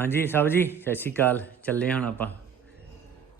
ਹਾਂਜੀ ਸਭ ਜੀ ਸਤਿ ਸ਼੍ਰੀ ਅਕਾਲ। ਚੱਲੇ ਹੁਣ ਆਪਾਂ।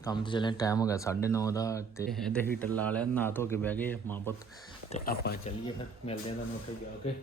ਕੰਮ ਤੇ ਚੱਲੇ ਟਾਈਮ ਹੋ ਗਿਆ 9:30 ਦਾ ਤੇ ਇਹਦੇ ਹੀਟਰ ਲਾ ਲਿਆ ਨਹਾ ਧੋ ਕੇ ਬਹਿ ਗਏ ਮਾਂ ਪੁੱਤ। ਤੇ ਆਪਾਂ ਚੱਲੀਏ ਫਿਰ ਮਿਲਦੇ ਆ ਤੁਹਾਨੂੰ ਉੱਥੇ ਜਾ ਕੇ।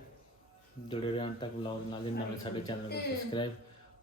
ਜੁੜੇ ਰਹਿਣ ਤੱਕ ਵਲੌਗ ਨਾਲ ਦੇ ਨਵੇਂ ਸਾਡੇ ਚੈਨਲ ਨੂੰ ਸਬਸਕ੍ਰਾਈਬ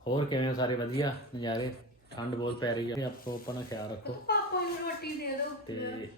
ਹੋਰ ਕਿਵੇਂ ਹੋ ਸਾਰੇ? ਵਧੀਆ? ਨਜ਼ਾਰੇ? ਠੰਡ ਬਹੁਤ ਪੈ ਰਹੀ ਹੈ ਆਪੋ ਆਪਣਾ ਖਿਆਲ ਰੱਖੋ। ਪਾਪਾ ਨੂੰ ਰੋਟੀ ਦੇ ਦਿਓ। ਤੇ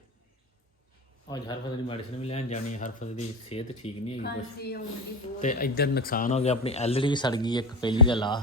ਅੱਜ ਹਰਫਤ ਦੀ ਮੈਡੀਸਿਨ ਵੀ ਲੈਣ ਜਾਣੀ ਹੈ ਹਰਫਤ ਦੀ ਸਿਹਤ ਠੀਕ ਨਹੀਂ ਹੈਗੀ ਬਹੁਤ। ਤੇ ਇੱਧਰ ਨੁਕਸਾਨ ਹੋ ਗਿਆ। ਆਪਣੀ ਐਲਈਡੀ ਵੀ ਸੜ ਗਈ ਇੱਕ ਪਹਿਲੀ ਦਾ ਲਾ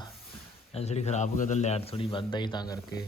ਐਲਸੀਡੀ ਖਰਾਬ ਹੋ ਗਿਆ ਤਾਂ ਲਾਈਟ ਥੋੜੀ ਵੱਧ ਆਈ ਤਾਂ ਕਰਕੇ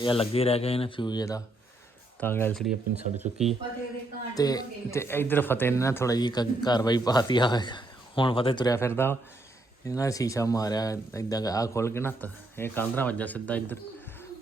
ਇਹ ਲੱਗੇ ਰਹਿ ਗਏ ਨੇ ਫਿਊਜ਼ ਇਹਦਾ। ਤਾਂ ਐਲਸੀਡੀ ਆਪਣੀ ਸੜ ਚੁੱਕੀ। ਹੈ। ਤੇ ਤੇ ਇੱਧਰ ਫਤਿਹ ਨੇ ਨਾ ਥੋੜਾ ਜੀ ਕਾਰਵਾਈ ਪਾਤੀ ਆ ਹੁਣ ਫਤਿਹ ਤੁਰਿਆ ਫਿਰਦਾ। ਇਹਨਾਂ ਨੇ ਸ਼ੀਸ਼ਾ ਮਾਰਿਆ ਇਦਾਂ ਆ ਖੋਲ ਕੇ ਨਾ ਇਹ ਦਾ ਵੱਜਾ ਸਿੱਧਾ ਇੱਧਰ।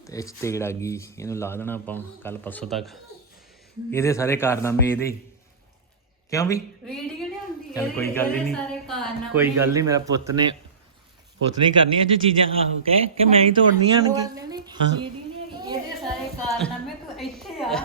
ਤੇ ਇਹ 'ਚ ਤੇੜ ਆ ਗਈ। ਇਹਨੂੰ ਲਾ ਦੇਣਾ ਆਪਾਂ ਕੱਲ ਪਰਸੋਂ ਤੱਕ। ਇਹਦੇ ਸਾਰੇ ਕਾਰਨਾਮੇ ਇਹਦੇ ਹੀ। ਕਿਉਂ ਵੀ? ਵੀਡੀਓ ਨਹੀਂ ਹੁੰਦੀ ਚੱਲ ਕੋਈ ਗੱਲ ਹੀ ਨਹੀਂ। ਕੋਈ ਗੱਲ ਨਹੀਂ ਮੇਰਾ ਪੁੱਤ ਨੇ ਪੁੱਤ ਨੇ ਕਰਨੀ ਇਹ ਚੀਜ਼ਾਂ। ਆਹੋ ਕਹਿ ਕਿ ਮੈਂ ਹੀ ਤੋੜਨੀਆਂ ਆਣਗੀ ਵੀਡੀਓ ਨਹੀਂ ਹੈਗੀ, ਇਹਦੇ ਸਾਰੇ ਕਾਰਨਾਮੇ ਤੂੰ ਇੱਥੇ ਆ।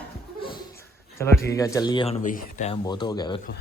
ਚਲੋ ਠੀਕ ਹੈ ਚੱਲੀਏ ਹੁਣ ਬਈ ਟਾਈਮ ਬਹੁਤ ਹੋ ਗਿਆ ਵੇਖੋ।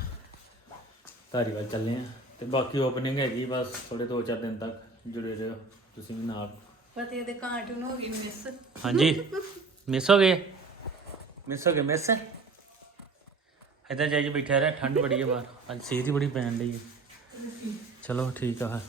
ਧਾਰੀਵਾਲ ਚੱਲੇ ਆ ਤੇ ਬਾਕੀ ਓਪਨਿੰਗ ਹੈਗੀ ਬਸ ਥੋੜੇ 2-4 ਦਿਨ ਤੱਕ ਜੁੜੇ ਰਹੋ ਤੁਸੀਂ ਵੀ ਨਾਲ। ਪਤੇ ਦੇ ਕਾਂਟ ਨੂੰ ਹੋ ਗਈ ਮਿਸ ਹਾਂਜੀ ਮਿਸ ਹੋ ਗਏ? ਮਿਸ ਹੋ ਗਏ ਮਿਸ ਇੱਧਰ ਜਾਈ ਬੈਠਾ ਰਿਹਾ ਠੰਡ ਬੜੀ ਹੈ ਬਾਹਰ। ਅੱਜ ਸੀਤ ਹੀ ਬੜੀ ਪੈਣ ਲਈ ਹੈ ਚਲੋ ਠੀਕ ਆ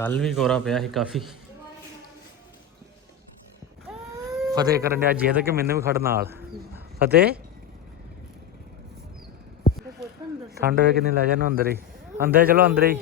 ਕੱਲ ਵੀ ਕੋਰਾ ਪਿਆ ਸੀ ਕਾਫੀ। ਫਤਿਹ ਕਰਨ ਡਿਆ ਜੇ ਕਿ ਮੈਨੂੰ ਵੀ ਖੜ ਨਾਲ। ਫਤਿਹ? ਠੰਡ ਵੇ ਕਿੰਨੀ, ਲੈ ਜਾ ਅੰਦਰ ਹੀ। ਅੰਦਰ ਚਲੋ, ਅੰਦਰ ਹੀ।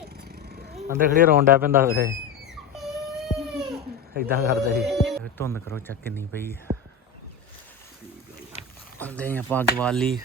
ਅੰਦਰ ਖੜੀ ਰੌਣ ਡਿਆ ਪੈਂਦਾ ਫਿਰ ਇਦਾਂ ਕਰਦਾ ਸੀ। ਧੁੰਦ ਕਰੋ, ਚੱਕ ਕਿੰਨੀ ਪਈ ਹੈ ਆਂਦੇ ਆਪਾਂ ਗਵਾਲੀ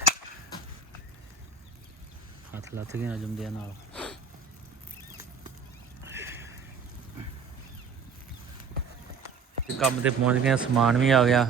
ਹੱਥ ਲੱਥ ਗਏ ਅਜਮ ਦੇ ਨਾਲ। ਕੰਮ ਤੇ ਪਹੁੰਚ ਗਏ ਹਾਂ, ਸਮਾਨ ਵੀ ਆ ਗਿਆ।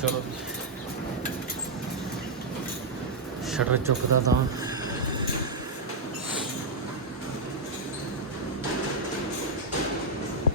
ਚਲੋ। ਸ਼ਟਰ ਚੁੱਕਦਾ ਤਾਂ।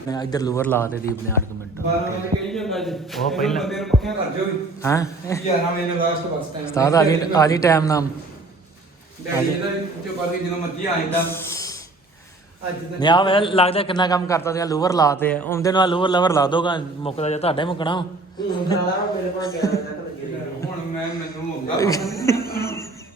ਮੈਂ ਇੱਧਰ ਲੋਅਰ ਲਾ ਦੇ ਦੀਪ ਨੇ 8 ਮਿੰਟ। 12 ਵਜੇ ਕਿਹੜੀ ਜਾਂਦਾ ਜੀ? ਉਹ ਪਹਿਲਾਂ- ਨੂੰ ਪੱਖੀਆਂ ਕਰ ਦਿਓ ਹਾਂ? 11 ਵਜੇ ਨੂੰ ਲਾਸਟ ਬੱਸ ਟਾਈਮ ਉਸਤਾਦ ਆ ਜੀ ਆ ਜੀ ਟਾਈਮ ਨਾਮ ਡੈਡੀ ਇਹਦਾ ਜੋ ਜਦੋਂ ਮਰਜ਼ੀ ਆ ਜਾਂਦਾ। ਅੱਜ ਤਾਂ ਨਿਆ ਵੇ ਲੱਗਦਾ ਕਿੰਨਾ ਕੰਮ ਕਰਤਾ ਸੀ ਲੋਅਰ ਲਾਤੇ ਆ। ਉਹਦੇ ਨਾਲ ਲੋਅਰ ਲਵਰ ਲਾ ਦੋਗਾ ਮੁੱਕਦਾ ਜਾਂ ਤੁਹਾਡਾ ਹੀ ਮੁੱਕਣਾ ਹੁਣ ਮੈਂ ਮੈਨੂੰ ਹੁੰਦਾ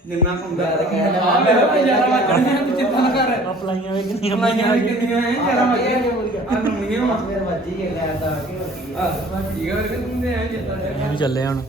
ਜਿੰਨਾ ਹੁੰਦਾ ਆ ਮੇਰਾ ਭਾਈ 11 ਵਜੇ ਨੂੰ ਚਿੰਤਾ ਨਾ ਕਰ। ਅਪਲਾਈਆਂ ਵੇ ਕਿੰਨੀਆਂ ਕਮਾਈਆਂ ਵੀ ਕਿੰਨੀਆਂ ਹੈ 11 ਵਜੇ ਆ ਨਵੀਆਂ ਵਾ ਫਿਰ ਮੱਜੀ ਕੇ ਲੈ ਤਾਂ ਕਿ ਆ। ਠੀਕ ਹੈ ਕਿ ਤੁੰਦੇ ਆ? ਜਿੱਦਾਂ ਇਹ ਵੀ ਚੱਲੇ ਹੁਣ।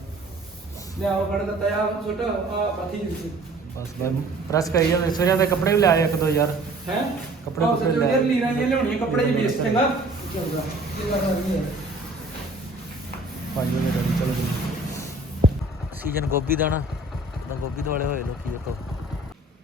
ਲਿਆਓ ਫੜ ਦਿੱਤਾ ਆ ਛੋਟ ਆ ਪੱਥੀ ਜੀ ਬਸ ਪ੍ਰੈਸ ਕਰੀ ਜਾਂਦੇ। ਸਵੇਰੇ ਦੇ ਕੱਪੜੇ ਵੀ ਲੈ ਇੱਕ ਦੋ ਯਾਰ। ਹੈ? ਕੱਪੜੇ ਕੱਪੜੇ ਲੈ। ਲੀਰਾਂ ਜਿਹੀਆਂ ਲਿਆਉਣੀਆਂ ਕੱਪੜੇ ਜੀ ਵੇਸਟ ਚੰਗਾ। ਪੰਜ ਵਜੇ ਦਾ ਚਲੋ ਜੀ। ਸੀਜ਼ਨ ਗੋਭੀ ਦਾ ਨਾ ਤਾਂ ਗੋਭੀ ਦੁਆਲੇ ਹੋਏ ਲੋਕੀ ਦੇਖੋ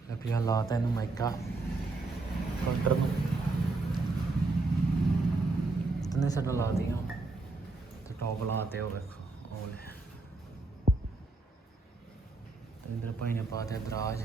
ਲੱਗੀ ਹਾਲਾਤ ਇਹਨੂੰ ਮਾਈਕਾ। ਕਾਊਂਟਰ ਨੂੰ। ਤਨੇ ਸੱਟ ਲਾ ਦੀਆਂ ਤੇ ਟੌਪ ਲਾਤੇ ਉਹ ਵੇਖੋ। ਉਹ ਲੈ। ਇੰਦਰ ਭਾਈ ਨੇ ਪਾਤੇ ਦਰਾਜ।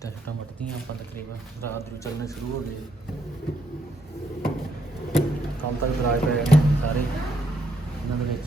ਤੇ ਛੋਟਾ ਮਟਦੀਆਂ ਆਪਾਂ ਤਕਰੀਬਨ। ਰਾਤ ਨੂੰ ਚੱਲਣੇ ਸ਼ੁਰੂ ਹੋ ਗਏ। ਕੰਮ ਤੱਕ ਦਰਾਜ ਪਏ ਸਾਰੇ ਇਹਨਾਂ ਦੇ ਵਿੱਚ।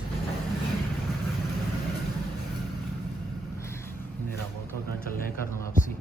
ਮੇਰਾ ਬਹੁਤ ਹੋ ਗਿਆ ਚੱਲੇ ਘਰ ਨੂੰ ਵਾਪਸੀ।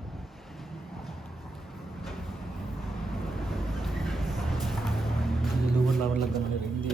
ਲੋਵਰ ਲਾਵਰ ਲੱਗਣ ਦੇ ਰਹਿੰਦੀ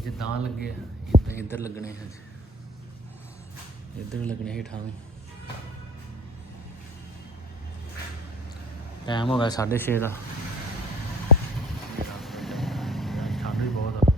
ਜਿੱਦਾਂ ਲੱਗੇ ਆ, ਇੱਧਰ ਲੱਗਣੇ ਹੈ ਇੱਧਰ ਵੀ ਲੱਗਣੇ ਹੇਠਾਂ ਵੀ। ਟਾਈਮ ਹੋ ਗਿਆ 6:30 ਦਾ। ਠੰਡ ਵੀ ਬਹੁਤ ਆ।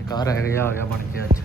ਇੱਕ ਆ ਰਹਿ ਗਿਆ ਆ ਗਿਆ ਬਣ ਕੇ ਅੱਜ।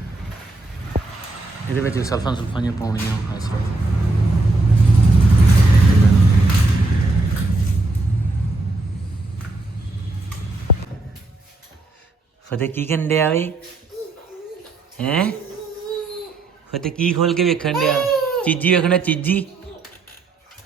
ਇਹਦੇ ਵਿੱਚ ਸਲਫਾਂ ਸੁਲਫਾਂ ਜਿਹੀਆਂ ਪਾਉਣੀਆਂ ਇਸ ਵਾਰ ਫਤਿਹ, ਕੀ ਕਰਨ ਡਿਆ ਵੇ ਹੈ? ਫਤਿਹ ਕੀ ਖੋਲ ਕੇ ਵੇਖਣ ਡਿਆ? ਚੀਜੀ ਵੇਖਣਾ ਚੀਜੀ?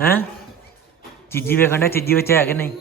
ਹੈ? ਚੀਜੀ ਵੇਖਣ ਡਿਆ ਚੀਜੀ ਵਿੱਚ ਹੈ ਕਿ ਨਹੀਂ?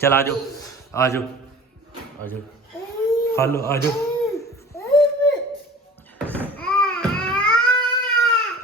ਚਲ ਆ ਜਾਓ। ਆ ਜਾਓ। ਆ ਜਾਓ। ਹਲੋ ਆ ਜਾਓ।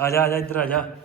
ਆ ਜਾ ਆ ਜਾ, ਇੱਧਰ ਆ ਜਾ।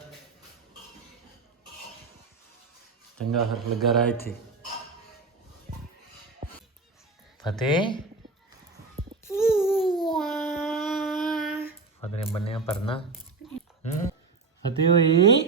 ਚੰਗਾ ਹਰ ਲੱਗਾ ਰਹਾ ਇੱਥੇ। ਫਤਿਹ? ਨੇ ਬੰਨਿਆ ਪਰਨਾ। ਫਤਿਹ ਹੋਈ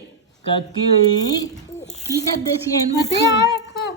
ਕਾਕੀ ਹੋਈ। ਕੀ ਕਰਦੇ ਸੀ ਇਹਨੂੰ? ਤੇ ਆ ਵੇਖੋ।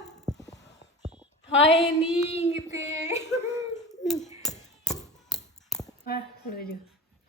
ਹਾਏ ਨੀ ਕਿਤੇ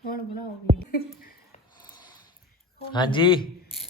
ਹੁਣ ਬਣਾਓਗੇ। ਹਾਂਜੀ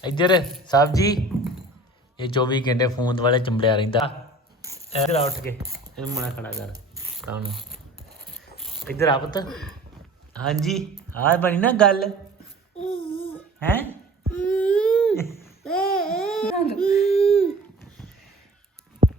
ਇੱਧਰ ਸਾਹਿਬ ਜੀ। ਇਹ 24 ਘੰਟੇ ਫੋਨ ਵਾਲੇ ਚੰਬੜਿਆ ਰਹਿੰਦਾ। ਇੱਧਰ ਆ ਉੱਠ ਕੇ। ਇਹਨੂੰ ਮਣਾ ਖੜਾ ਕਰ ਤਾਂ ਨੂੰ ਇੱਧਰ ਆ ਪੁੱਤ। ਹਾਂਜੀ ਆ ਬਣੀ ਨਾ ਗੱਲ ਹੈ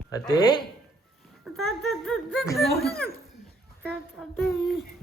ਫਤਿਹ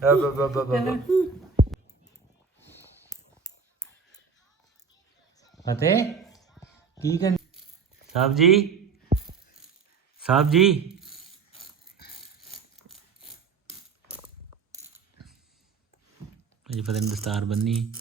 ਬਾ ਬਾ ਬਾ ਬਾ ਬਾ ਫਤਿਹ ਕੀ ਕਰ ਸਾਹਿਬ ਜੀ ਸਾਹਿਬ ਜੀ ਅਜੀ ਫਤਿਹ ਨੇ ਦਸਤਾਰ ਬੰਨੀ।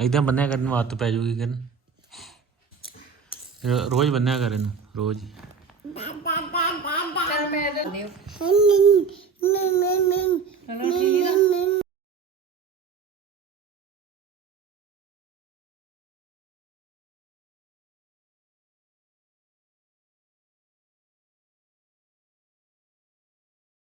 ਇਦਾਂ ਬੰਨਿਆ ਕਰਨ ਨੂੰ ਆਦਤ ਪੈ ਜਾਊਗੀ ਕਰਨ। ਰੋਜ਼ ਬੰਨਿਆ ਕਰ ਇਹਨੂੰ ਰੋਜ਼। ਚੱਲ ਮੈਂ ਦੇ